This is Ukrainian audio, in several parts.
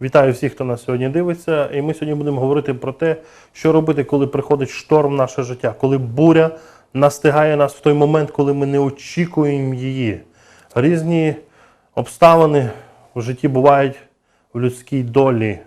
Вітаю всіх, хто нас сьогодні дивиться. І ми сьогодні будемо говорити про те, що робити, коли приходить шторм в наше життя, коли буря настигає нас в той момент, коли ми не очікуємо її. Різні обставини в житті бувають в людській долі.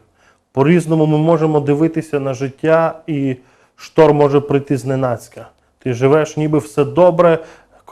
По-різному ми можемо дивитися на життя, і шторм може прийти зненацька. Ти живеш, ніби все добре,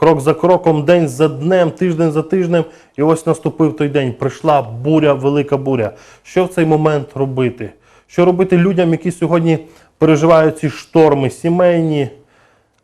крок за кроком, день за днем, тиждень за тижнем, і ось наступив той день. Прийшла буря, велика буря. Що в цей момент робити? Що робити людям, які сьогодні переживають ці шторми, сімейні?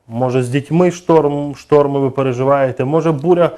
Може, з дітьми шторм, шторми ви переживаєте. Може, буря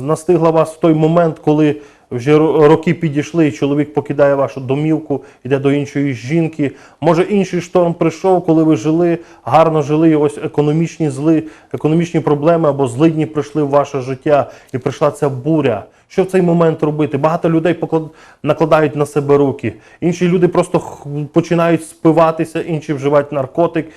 настигла вас в той момент, коли вже роки підійшли, і чоловік покидає вашу домівку, йде до іншої жінки. Може, інший шторм прийшов, коли ви жили, гарно жили, і ось економічні зли, економічні проблеми або злидні прийшли в ваше життя, і прийшла ця буря. Що в цей момент робити? Багато людей поклад- накладають на себе руки. Інші люди просто х- починають спиватися, інші вживають наркотик.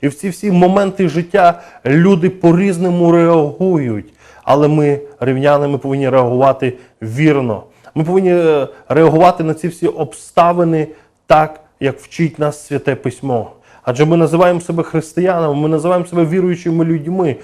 І в ці всі моменти життя люди по-різному реагують. Але ми, рівняни, ми повинні реагувати вірно. Ми повинні е, реагувати на ці всі обставини так, як вчить нас святе письмо. Адже ми називаємо себе християнами, ми називаємо себе віруючими людьми.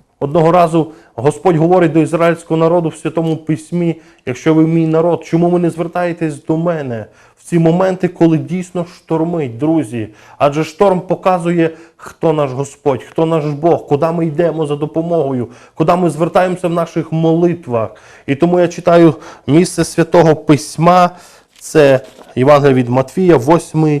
Одного разу Господь говорить до ізраїльського народу в святому письмі: якщо ви мій народ, чому ви не звертаєтесь до мене в ці моменти, коли дійсно штормить, друзі? Адже шторм показує, хто наш Господь, хто наш Бог, куди ми йдемо за допомогою, куди ми звертаємося в наших молитвах. І тому я читаю місце святого письма. Це Євангелія від Матвія, 8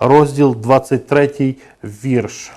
розділ, 23 вірш.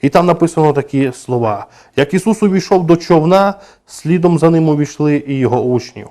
І там написано такі слова: як Ісус увійшов до човна, слідом за ним увійшли і його учнів.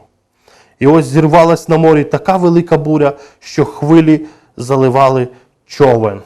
І ось зірвалась на морі така велика буря, що хвилі заливали човен.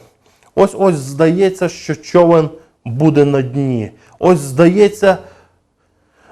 Ось ось здається, що човен буде на дні. Ось здається,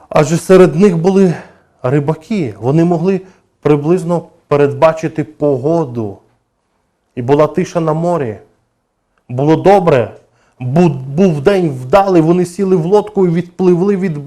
адже серед них були рибаки. Вони могли приблизно передбачити погоду. І була тиша на морі. Було добре. Був, день вдалий, вони сіли в лодку і відпливли від,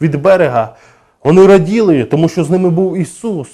від берега. Вони раділи, тому що з ними був Ісус.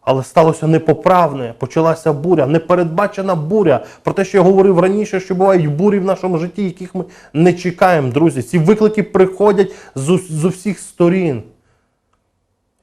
Але сталося непоправне, почалася буря, непередбачена буря. Про те, що я говорив раніше, що бувають бурі в нашому житті, яких ми не чекаємо, друзі. Ці виклики приходять з усіх сторін.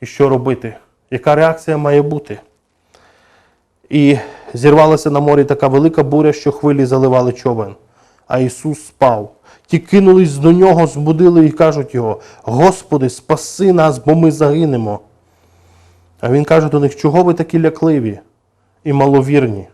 І що робити? Яка реакція має бути? І зірвалася на морі така велика буря, що хвилі заливали човен. А Ісус спав. Ті кинулись до нього, збудили і кажуть його: Господи, спаси нас, бо ми загинемо. А він каже до них, чого ви такі лякливі і маловірні?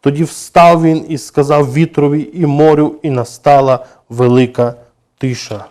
Тоді встав він і сказав вітрові і морю, і настала велика тиша.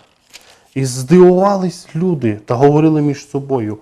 І здивувались люди та говорили між собою,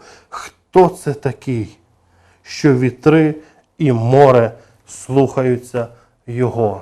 хто це такий, що вітри і море слухаються його.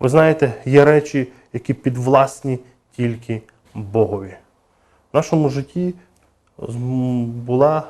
Ви знаєте, є речі, які підвласні тільки Богові. В нашому житті була,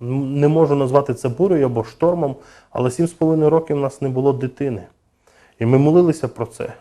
не можу назвати це бурею або штормом, але 7,5 років в нас не було дитини. І ми молилися про це.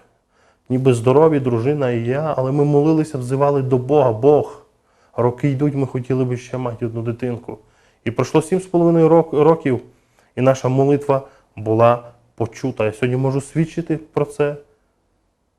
Ніби здорові, дружина і я, але ми молилися, взивали до Бога. Бог. Роки йдуть, ми хотіли би ще мати одну дитинку. І пройшло 7,5 років, і наша молитва була почута. Я сьогодні можу свідчити про це.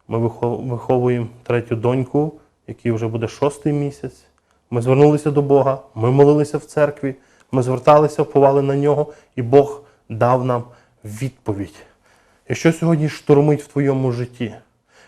Ми виховуємо третю доньку, якій вже буде шостий місяць. Ми звернулися до Бога, ми молилися в церкві, ми зверталися, вповали на нього, і Бог дав нам відповідь. Якщо сьогодні штормить в твоєму житті,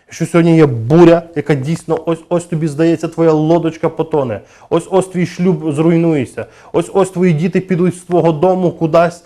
якщо сьогодні є буря, яка дійсно ось ось тобі здається, твоя лодочка потоне, ось ось твій шлюб зруйнується, ось ось твої діти підуть з твого дому кудись,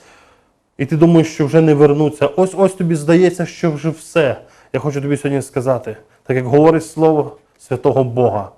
і ти думаєш, що вже не вернуться. Ось ось тобі здається, що вже все. Я хочу тобі сьогодні сказати, так як говорить слово святого Бога,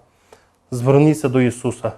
зверніться до Ісуса,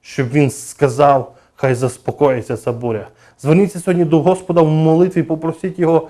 щоб Він сказав, хай заспокоїться ця буря. Зверніться сьогодні до Господа в молитві, попросіть Його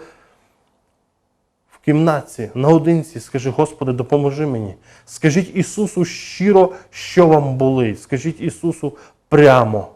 в кімнаті, наодинці, скажи, Господи, допоможи мені. Скажіть Ісусу щиро, що вам болить. Скажіть Ісусу прямо,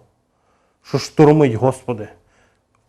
що штормить, Господи.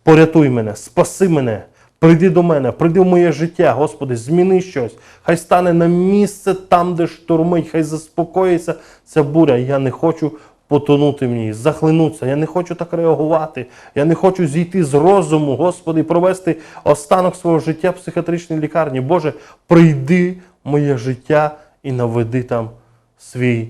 Порятуй мене, спаси мене, прийди до мене, прийди в моє життя, Господи, зміни щось. Хай стане на місце там, де штормить, хай заспокоїться ця буря. Я не хочу потонути ній, захлинутися. Я не хочу так реагувати. Я не хочу зійти з розуму, Господи, провести останок свого життя в психіатричній лікарні. Боже, прийди в моє життя і наведи там свій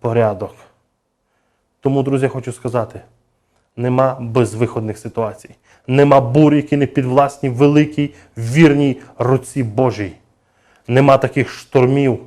порядок. Тому, друзі, я хочу сказати: нема безвиходних ситуацій, нема бурь, які не підвласні великій вірній руці Божій. Нема таких штормів,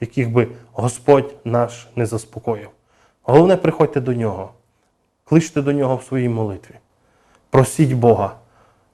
яких би Господь наш не заспокоїв. Головне, приходьте до нього, кличте до нього в своїй молитві. Просіть Бога,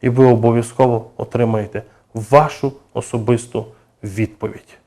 і ви обов'язково отримаєте вашу особисту відповідь.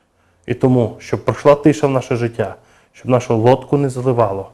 І тому, щоб пройшла тиша в наше життя, щоб нашу лодку не заливало,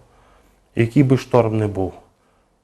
який би шторм не був,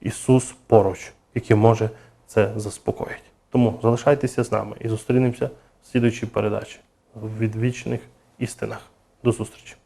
Ісус поруч, який може це заспокоїти. Тому залишайтеся з нами і зустрінемося в слідуючій передачі в відвічних істинах. До зустрічі!